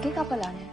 आगे का प्लान है।